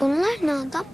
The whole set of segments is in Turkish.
Bunlar ne adam?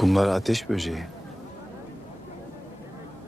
Bunlar ateş böceği.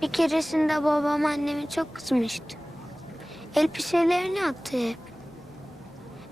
Bir keresinde babam annemi çok kızmıştı. Elbiselerini attı hep.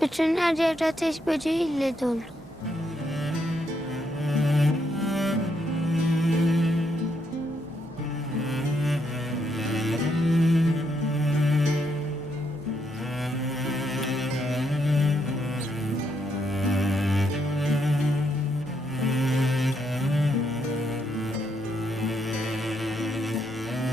Bütün her yer ateş böceğiyle dolu.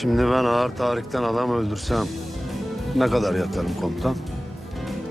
Şimdi ben ağır tarihten adam öldürsem ne kadar yatarım komutan?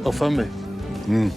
Afan Bey, Hı.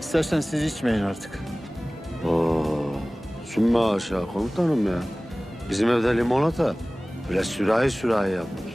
istersen siz içmeyin artık. Oo, sümme aşağı komutanım ya. Bizim evde limonata böyle sürahi sürahi yapılır.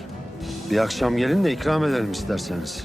Bir akşam gelin de ikram edelim isterseniz.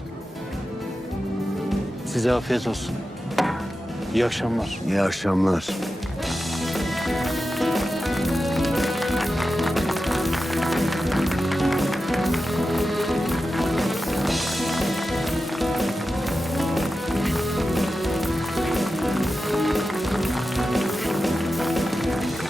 Size afiyet olsun. İyi akşamlar. İyi akşamlar.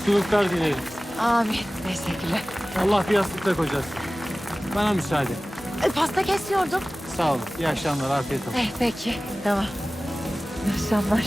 Mutluluklar dilerim. Amin. Teşekkürler. Allah bir yastıkta kocasın. Bana müsaade. E, pasta kesiyordum. Sağ olun. İyi akşamlar. Afiyet olsun. Eh, peki. Tamam. İyi akşamlar.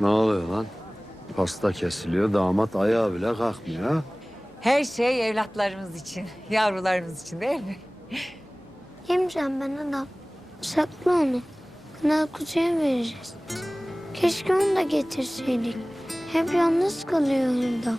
Ne oluyor lan? Pasta kesiliyor, damat ayağa bile kalkmıyor ha? Her şey evlatlarımız için, yavrularımız için değil mi? Yemeyeceğim ben adam. Sakla onu. Kınalı kutuya vereceğiz. Keşke onu da getirseydik. Hep yalnız kalıyor orada.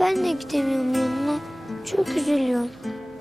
Ben de gidemiyorum yanına. Çok üzülüyorum.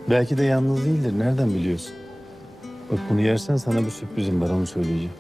Belki de yalnız değildir. Nereden biliyorsun? Bak bunu yersen sana bir sürprizim var onu söyleyeceğim.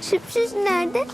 Sürpriz nerede?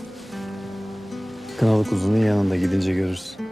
Kınalı kuzunun yanında gidince görürsün.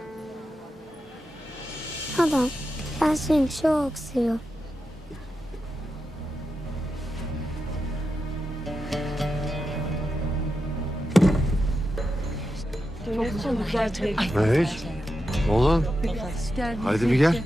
Adam ben seni çok seviyorum. Mehek, oğlum. Haydi bir gel.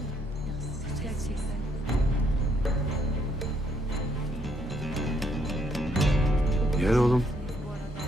Gel oğlum.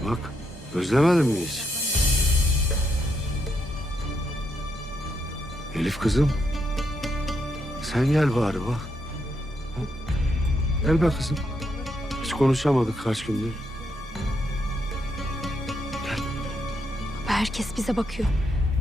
Bak, özlemedin mi hiç? Elif kızım. Sen gel bari bak. Ha? Gel be kızım. Hiç konuşamadık kaç gündür. Herkes bize bakıyor.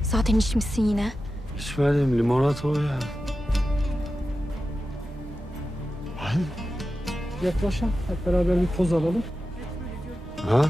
Zaten içmişsin yine. İçmedim limonata o ya. Yaklaşın. Hep beraber bir poz alalım. Ha?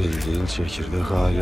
Bildiğin çekirdek aile.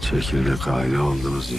Çekirdek aile oldunuz ya.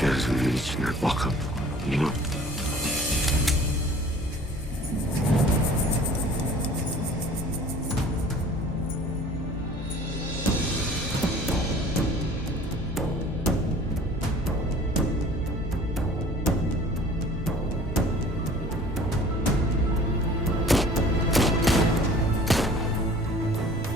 Gözümün içine bakıp inan.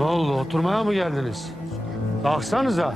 Ne oldu? Oturmaya mı geldiniz? Kalksanıza.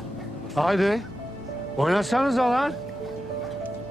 Haydi. Oynasanıza lan.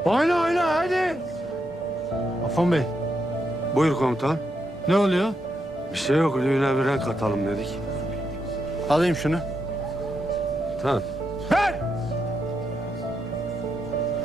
Oyna oyna haydi. Afan Bey, Buyur komutan. ne oluyor? Bir şey yok. Düğüne bir renk katalım dedik. Alayım şunu. Tamam. Ver!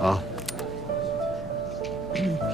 Al.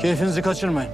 Keyfinizi kaçırmayın.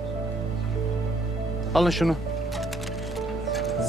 Alın şunu.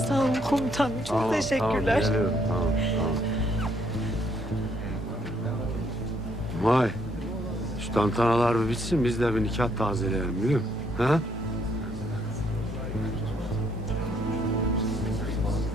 Sağ olun komutanım. Çok Tamam, teşekkürler. Tamam, geliyorum. Tamam, tamam. Vay. Şu tantanalar bir bitsin biz de bir nikah tazeleyelim biliyor musun? Ha?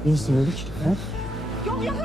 İyi misin Melik? Ha? Çok korkuyorum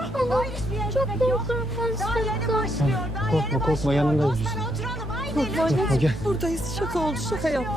ben Korkma korkma yanındayız biz. Korkma gel. Buradayız. Şaka oldu. Şaka yaptık.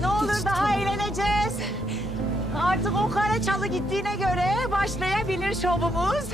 Ne olur daha eğleneceğiz. Artık o kara çalı gittiğine göre başlayabilir şovumuz.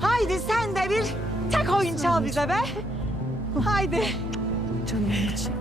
Haydi sen de bir tek oyun çal bize be. Haydi. Canım için.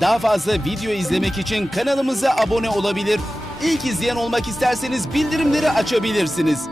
Daha fazla video izlemek için kanalımıza abone olabilir. İlk izleyen olmak isterseniz bildirimleri açabilirsiniz.